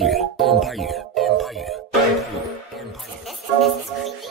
Empire, Empire, Empire, Empire, Empire.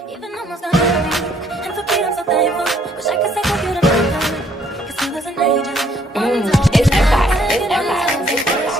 Even almost done and for Pete, I'm so thankful. Wish I could say thank you to my cause he was an angel. One mm, time, it's Empire, it's one Empire, time, it's Empire.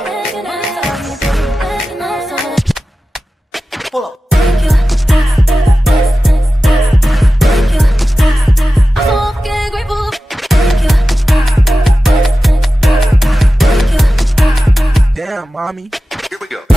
up. Mommy. Here we go.